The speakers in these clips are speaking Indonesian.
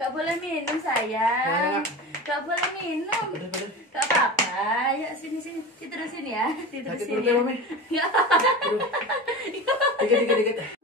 Gak boleh minum sayang. Gak boleh minum. Gak apa-apa. Ya sini sini. Tidur sini ya. Sini. perut ya, Mami? Ya. Dikit, dikit, dikit.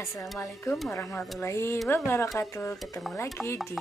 Assalamualaikum warahmatullahi wabarakatuh. Ketemu lagi di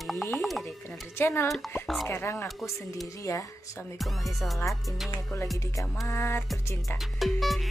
Revener Channel. Sekarang aku sendiri ya. Suamiku masih sholat. Ini aku lagi di kamar tercinta.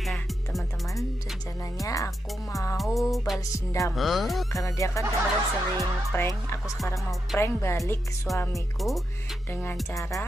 Nah teman-teman Rencananya aku mau balas dendam. Karena dia kan kemarin sering prank Aku sekarang mau prank balik suamiku Dengan cara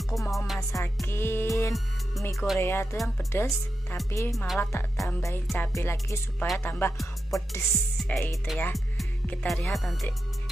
Aku mau masakin mie Korea tuh yang pedes tapi malah tak tambahin cabai lagi supaya tambah pedes kayak gitu ya. Kita lihat nanti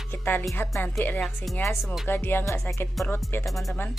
kita lihat nanti reaksinya. Semoga dia nggak sakit perut ya teman-teman.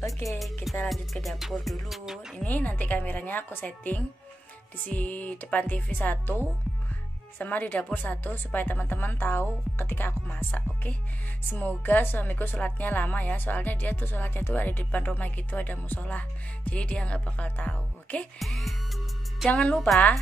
Oke kita lanjut ke dapur dulu. Ini nanti kameranya aku setting di si depan TV satu sama di dapur satu supaya teman-teman tahu ketika aku masak oke? Semoga suamiku sholatnya lama ya soalnya dia tuh sholatnya tuh ada di depan rumah gitu ada musola. Jadi dia nggak bakal tahu oke? Jangan lupa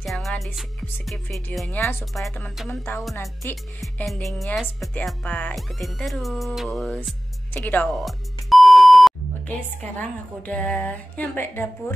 jangan di skip skip videonya supaya teman-teman tahu nanti endingnya seperti apa. Ikutin terus. Cekidot oke sekarang aku udah nyampe dapur.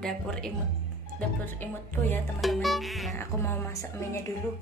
Dapur imut dapur imutku ya teman-teman. Nah aku mau masak mie nya dulu.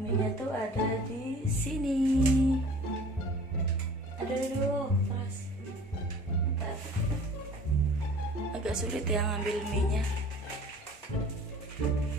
Mie nya tuh ada di sini. Ada dulu keras agak sulit ya ngambil mie nya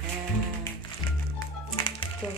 nah tuh.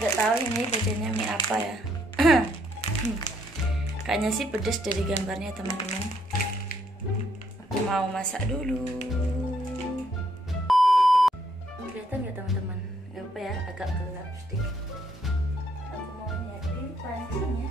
Nggak tahu ini bacanya mie apa ya. Kayaknya sih pedes dari gambarnya teman-teman. Aku mau masak dulu kelihatan nggak teman-teman? Nggak apa ya? Agak gelap sedikit. Aku mau nyiapin pancinya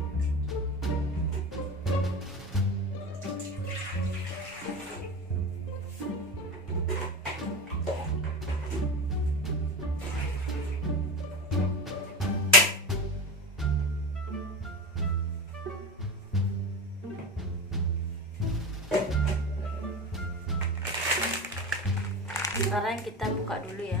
sekarang kita buka dulu ya.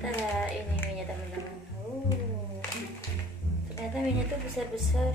Tada, ini minyak teman-teman. Uh, ternyata minyak tuh besar-besar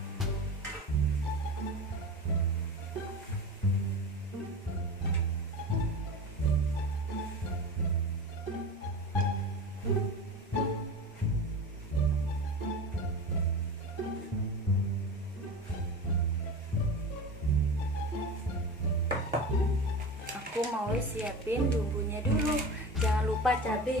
aku mau siapin bumbunya dulu. Jangan lupa cabai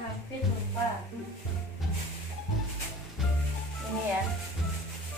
hampir lupa. Ini ya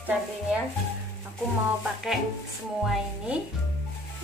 cabenya. Aku mau pakai semua ini.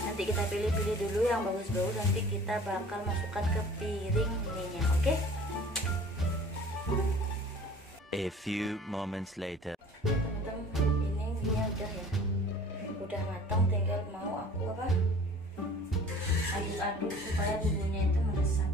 Nanti kita pilih-pilih dulu yang bagus-bagus. Nanti kita bakal masukkan ke piring ininya oke? A few moments later. teman-teman ini minyak udah ya. Udah matang tinggal mau aku apa aduk-aduk supaya bumbunya itu meresap.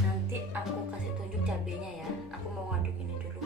Nanti aku kasih tunjuk cabenya ya. Aku mau ngaduk ini dulu.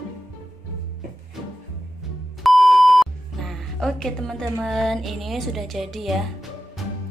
Nah oke teman-teman. Ini sudah jadi ya.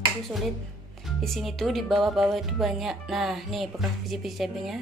Itu sulit. Di sini tuh di bawah-bawah itu banyak. Nah nih bekas biji-biji cabenya.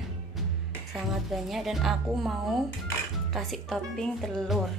Sangat banyak. Dan aku mau kasih topping telur.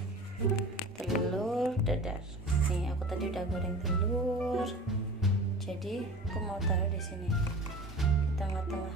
Telur dadar nih aku tadi udah goreng telur. Jadi aku mau taruh di sini. Di tengah-tengah.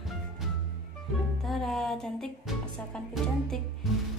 Tara cantik. Masakanku cantik.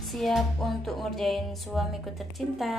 Siap untuk ngerjain suamiku tercinta.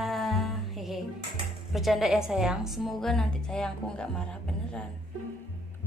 Hehe. Bercanda ya sayang. Semoga nanti sayangku nggak marah beneran.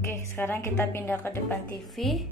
Oke sekarang kita pindah ke depan TV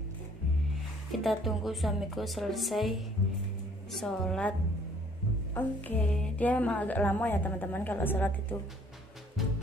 kita tunggu suamiku selesai sholat oke dia memang agak lama ya teman-teman kalau sholat itu.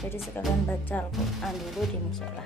Jadi sekalian baca Al-Quran dulu di musola.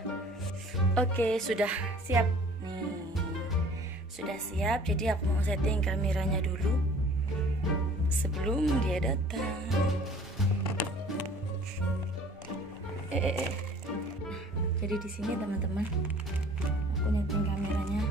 Oke sudah siap nih. Sudah siap jadi aku mau setting kameranya dulu sebelum dia datang. Eh, eh, eh. jadi di sini teman-teman aku nyeting kameranya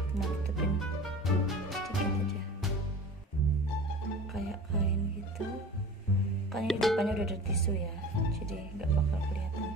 kan ini depannya udah ada tisu ya jadi nggak bakal kelihatan.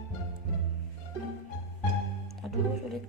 Aduh sulit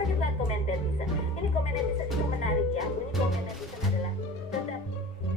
Komen netizen. Ini komen netizen itu menarik ya. Ini komen netizen adalah tetap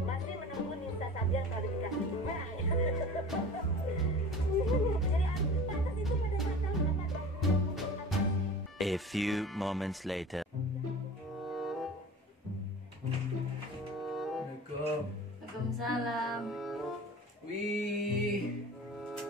masih menunggu Nisa Sabian klarifikasi. Wah. Jadi pantas itu pada saat tahu apa apa A few moments later. Assalamualaikum. Waalaikumsalam. Wih.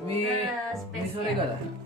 Mie spesial. sore gak lah?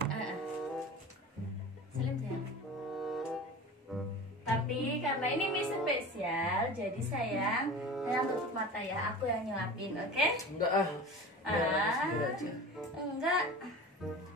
Karena ini mie spesial, jadi sayang, sayang tutup mata ya. Aku yang nyelapin, oke? Enggak ah. Ah. Enggak.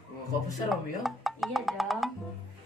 Kok besar om ya? Iya dong.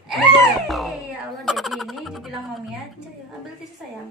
Eh, ya Allah jadi ini dibilang mami aja ya. Ambil tisu sayang.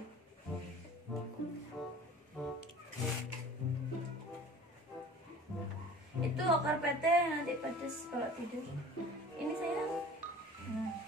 Itu karpetnya nanti pedes kalau tidur. Ini sayang. Nah.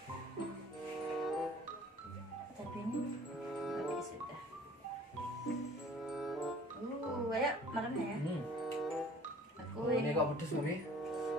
Pedes mami?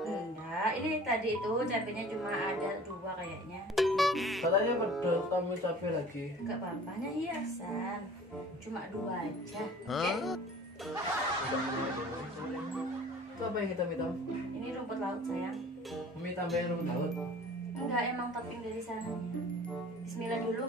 enggak. Ini tadi itu cabenya cuma ada dua kayaknya. Katanya pedes kami cabai lagi. Enggak apa-apa, hanya hiasan. Cuma dua aja. Oke. Itu apa yang hitam hitam? Ini rumput laut sayang. Mie tambahin rumput laut. Enggak emang topping dari sananya. Bismillah dulu.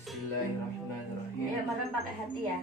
Bismillahirrahmanirrahim. Ayo makan pakai hati ya.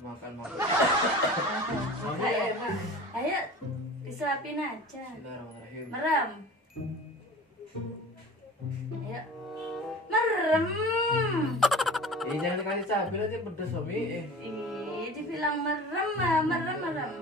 Makan makan. Ayo, Ayo. enak. ayo disuapin aja. Merem. Ayo. Merem. Eh jangan dikasih cabai nanti pedes mami. Eh Ih, dibilang merem, ah, merem, merem.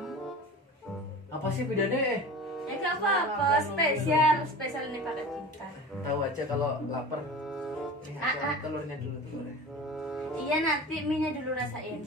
apa sih bedanya eh? Ya gak apa-apa, spesial, spesial ini pakai cinta. Tahu aja kalau lapar. Nih Ah, ah. telurnya dulu telurnya. Iya nanti mie dulu rasain.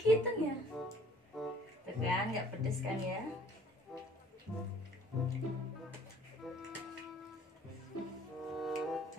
Kikitan ya? Kan, nggak pedes kan ya?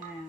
Nah,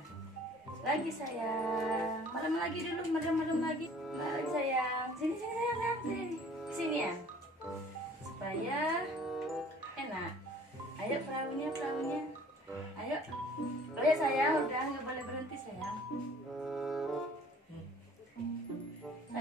lagi sayang. Malam lagi dulu, lagi. Malam lagi sayang. Sini, sini sayang, sayang. Sini, sini ya. Supaya enak. Ayo perahunya, perahunya. Ayo. Oh ya sayang, udah nggak boleh berhenti sayang.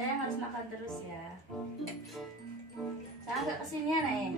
Sayang harus makan terus ya. Sayang agak kesinian eh.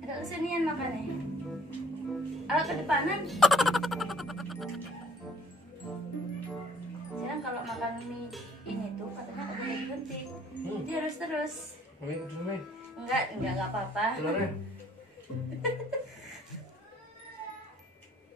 Agak kesinian makannya. Agak ke depanan. Sayang kalau makan mie ini tuh katanya nggak boleh berhenti. Hmm. Dia harus terus. Pedes mami. Enggak, enggak, enggak apa-apa. Telurnya.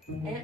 Ayo.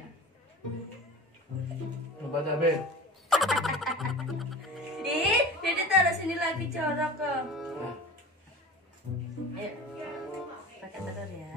Lupa cabai. Ih, jadi taruh sini lagi jorok kok. Ayo, pakai telur ya.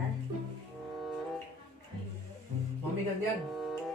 mami gantian.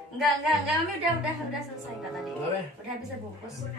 Enggak, enggak, enggak, Mami udah, udah, udah selesai kak tadi. Udah bisa bungkus.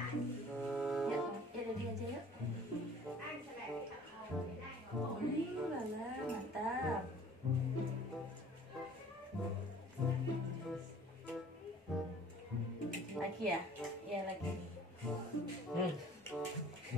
Yuk, ya ready aja yuk. Lala, mantap. Lagi ya?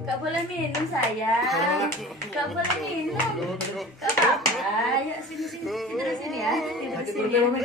Gak boleh minum sayang. Gak boleh minum. Gak apa-apa. Ayo sini sini. Tidur sini ya. Tidur sini. mami.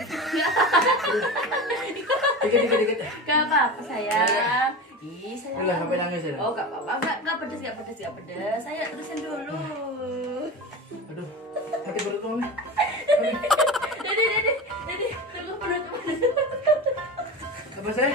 Gak apa-apa sayang. Ih sayang. Udah, sampai nangis ya? Oh gak apa-apa. Gak, gak pedes, gak pedes, gak pedes. Saya terusin dulu. Aduh, sakit perut mami. Jadi, jadi, jadi. Tunggu perut Apa saya?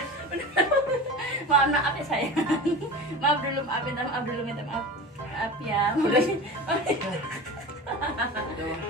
Maaf, maaf ya sayang. Maaf dulu, maaf minta maaf dulu minta maaf. Maaf ya. Mami.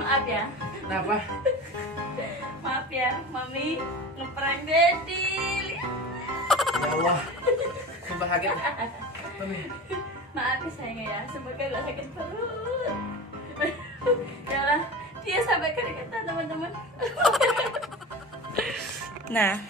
Maaf ya. Kenapa? Maaf ya, Mami ngeprank Dedi. Ya Allah. Sumpah sakit. Mami. Maaf ya sayang ya, semoga gak sakit perut. ya Allah, dia sampai keringetan teman-teman. nah,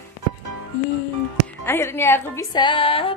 hmm, akhirnya aku bisa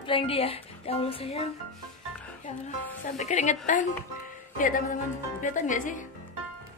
prank dia. Ya Allah sayang, ya Allah sampai keringetan. Lihat teman-teman, kelihatan gak sih?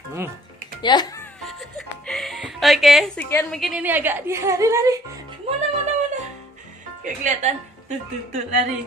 Hmm. ya. Oke sekian mungkin ini agak dia lari-lari. Mana mana mana? Gak kelihatan. Tuh tuh tuh lari.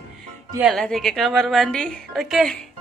Dia lari ke kamar mandi. Oke.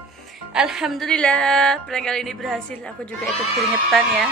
Alhamdulillah prank kali ini berhasil. Aku juga ikut keringetan ya.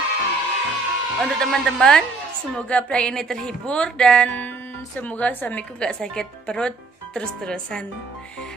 Untuk teman-teman semoga prank ini terhibur dan semoga suamiku gak sakit perut terus-terusan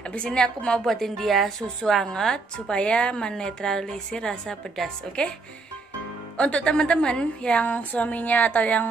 Habis ini aku mau buatin dia susu hangat supaya menetralisir rasa pedas, oke? Untuk teman-teman yang suaminya atau yang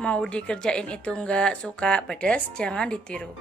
mau dikerjain itu nggak suka pedas, jangan ditiru.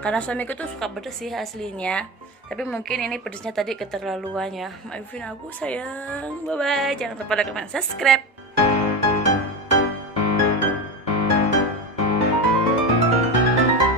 Karena suamiku tuh suka pedas sih aslinya. Tapi mungkin ini pedasnya tadi keterlaluan ya. Maafin aku sayang. Bye bye. Jangan lupa like, comment, subscribe.